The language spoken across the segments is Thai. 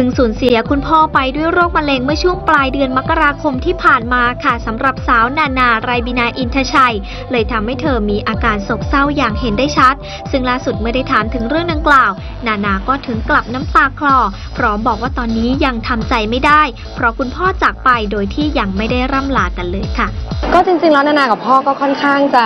พึงสูญเสียคุณพ่อไปด้วยโรคมะเร็งเมื่อช่วงปลายเดือนมกราคมที่ผ่านมาค่ะสำหรับสาวนานาไรบินาอินทชัย เลยทำให้เธอมีอาการโศกเศร้าอย่างเห็นได้ชัด ซึ่งล่าสุดเมื่อได้ถามถึงเรื่องดังกล่าว นานาก็ถึงกลับน้ำตาคลอ พร้อมบอกว่าตอนนี้ยังทำใจไม่ได้ เพราะคุณพ่อจากไปโดยที่ยังไม่ได้ร่ำลากันเลยค่ะ ก็จริงๆแล้วนานากับพ่อก็ค่อนข้างจะ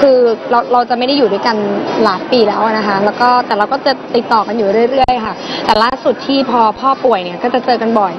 คือเราเราจะไม่ได้อยู่ด้วยกันหลายปีแล้วนะคะ แล้วก็แต่เราก็จะติดต่อกันอยู่เรื่อย ๆ ค่ะ แต่ล่าสุดที่พอพ่อป่วยเนี่ยก็จะเจอกันบ่อย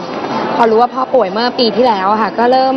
พอรู้ว่าพ่อป่วยเมื่อปีที่แล้วค่ะ ก็เริ่ม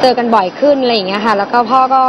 เจอกันบ่อยขึ้นอะไรอย่างเงี้ยค่ะ แล้วก็พ่อก็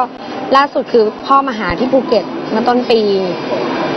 ล่าสุดคือพ่อมาหาที่ภูเก็ตเมื่อต้นปี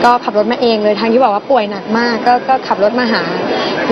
ก็ขับรถมาเองเลยทางที่บอกว่าป่วยหนักมากก็ก็ขับรถมาหา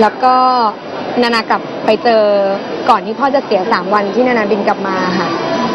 แล้วก็นานากลับไปเจอก่อนที่พ่อจะเสียสามวันที่นานาบินกลับมาค่ะ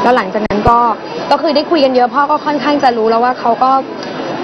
แล้วหลังจากนั้นก็ก็คือได้คุยกันเยอะพ่อก็ค่อนข้างจะรู้แล้วว่าเขาก็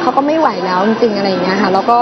เขาก็ไม่ไหวแล้วจริงๆอะไรอย่างเงี้ยค่ะแล้วก็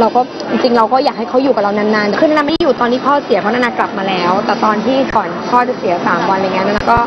เราก็จริงๆเราก็อยากให้เขาอยู่กับเรานานๆคือนานาไม่ได้อยู่ตอนที่พ่อเสียเพราะนานากลับมาแล้ว แต่ตอนที่ก่อนพ่อจะเสียสามวันอะไรเงี้ยนานาก็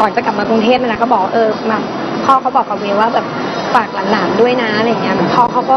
ก่อนจะกลับมากรุงเทพนานาก็บอกเออมาพ่อเขาบอกกับเมย์ว่าแบบฝากหลานๆด้วยนะอะไรเงี้ยเหมือนพ่อเขาก็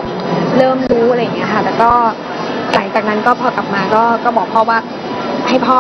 เริ่มรู้อะไรเงี้ยค่ะแล้วก็หลังจากนั้นก็พอกลับมาก็ก็บอกพ่อว่าให้พ่อ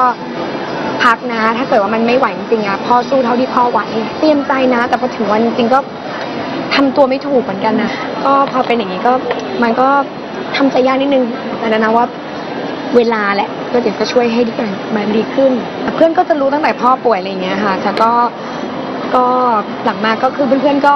พักนะ ถ้าเกิดว่ามันไม่ไหวจริงๆอะพ่อสู้เท่าที่พ่อไหวเตรียมใจนะ แต่พอถึงวันจริงก็ทำตัวไม่ถูกเหมือนกันนะก็พอเป็นอย่างนี้ก็มันก็ทำใจยากนิดนึงแต่นะว่าเวลาแหละก็เดี๋ยวก็ช่วยให้ดีกันมันดีขึ้นเพื่อนก็จะรู้ตั้งแต่พ่อป่วยอะไรอย่างเงี้ยค่ะแต่ก็ก็หลังมาก็คือเพื่อนๆก็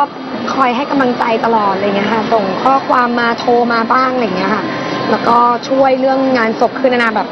คอยให้กำลังใจตลอดอะไรเงี้ยค่ะ ส่งข้อความมาโทรมาบ้างอะไรเงี้ยค่ะ แล้วก็ช่วยเรื่องงานศพคือนานาแบบ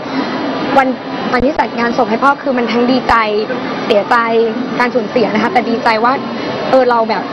วัน วันที่จัดงานศพให้พ่อคือมันทั้งดีใจเสียใจการสูญเสียนะคะ แต่ดีใจว่าเออเราแบบ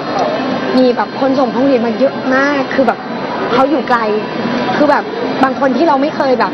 มีแบบคนส่งพ้องเรียนมาเยอะมากคือแบบเขาอยู่ไกล คือแบบบางคนที่เราไม่เคยแบบ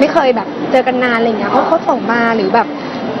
ไม่เคยแบบเจอกันนานอะไรอย่างเงี้ยเขาเขาส่งมาหรือแบบ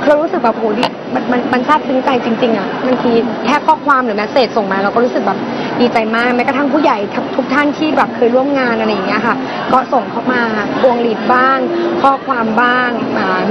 เรารู้สึกแบบโหดีมันมันมันซาบซึ้งใจจริงๆอะบางทีแค่ข้อความหรือแมสเซจส่งมาเราก็รู้สึกแบบดีใจมากแม้กระทั่งผู้ใหญ่ทุกท่านที่แบบเคยร่วมงานอะไรอย่างเงี้ยค่ะ ก็ส่งเข้ามาพวงหลีดบ้าง ข้อความบ้าง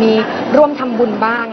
มีร่วมทำบุญบ้าง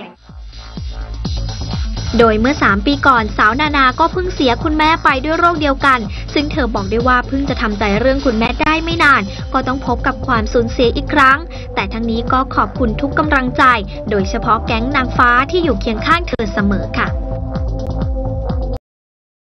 โดยเมื่อ 3 ปีก่อนสาวนานาก็เพิ่งเสียคุณแม่ไปด้วยโรคเดียวกัน ซึ่งเธอบอกได้ว่าเพิ่งจะทำใจเรื่องคุณแม่ได้ไม่นาน ก็ต้องพบกับความสูญเสียอีกครั้ง แต่ทั้งนี้ก็ขอบคุณทุกกำลังใจ โดยเฉพาะแก๊งนางฟ้าที่อยู่เคียงข้างเธอเสมอค่ะ